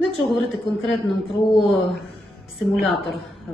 Ну, якщо говорити конкретно про симулятор, е,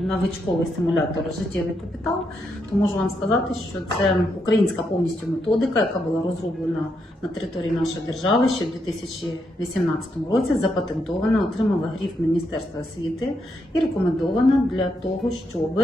новичковий симулятор життєвий капітал, то можу вам сказати, що це українська повністю методика, яка була розроблена на території нашої держави ще в 2018 році, запатентована, отримала гриф Міністерства освіти і рекомендована для того, щоб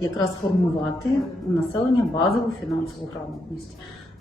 якраз формувати у населення базову фінансову грамотність.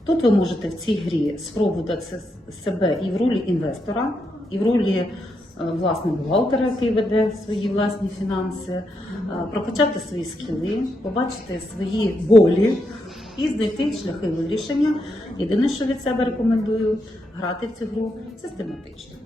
Тут ви можете в цій грі спробувати себе і в ролі інвестора, і в ролі власне бухгалтера, який веде свої власні фінанси, е, прокачати свої скіли, побачити свої болі і знайти шляхи вирішення. Єдине, що від себе рекомендую, грати в цю гру систематично.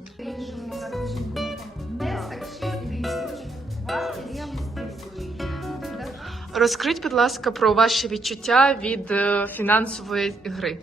Розкрить, будь ласка, про ваші відчуття від е, фінансової гри.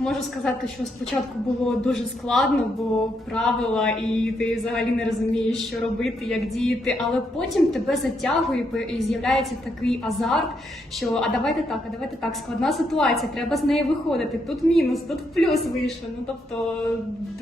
Можу сказати, що спочатку було дуже складно, бо правила, і ти взагалі не розумієш, що робити, як діяти. Але потім тебе затягує і з'являється такий азарт, що а давайте так, а давайте так, складна ситуація, треба з неї виходити. Тут мінус, тут плюс вийшов. Ну тобто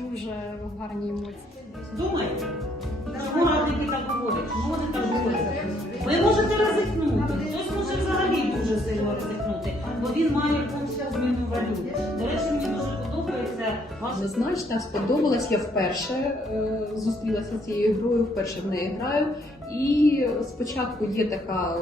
дуже гарні емоції. Думайте, чому радники так говорять? Чому вони так говорять? Повністю зміну валют. До речі, мені дуже подобається ваша Однозначно сподобалась. Я вперше е, зустрілася з цією грою, вперше в неї граю. І спочатку є така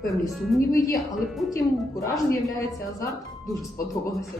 певні сумніви є, але потім кураж з'являється, азарт дуже сподобалося.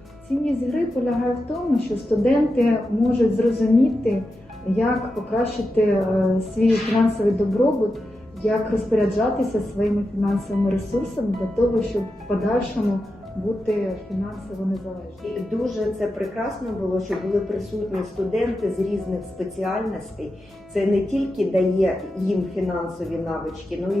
Цінність гри полягає в тому, що студенти можуть зрозуміти, як покращити е, свій фінансовий добробут, як розпоряджатися своїми фінансовими ресурсами для того, щоб в подальшому бути фінансово незалежним. І дуже це прекрасно було, що були присутні студенти з різних спеціальностей. Це не тільки дає їм фінансові навички, ну і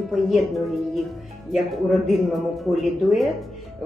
поєднує їх як у родинному колі дует.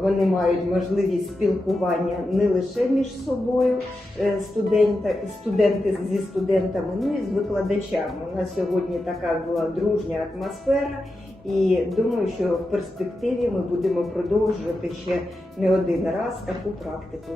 Вони мають можливість спілкування не лише між собою, е, студента, студенти зі студентами, ну і з викладачами. У нас сьогодні така була дружня атмосфера. І думаю, що в перспективі ми будемо продовжувати ще не один раз таку практику.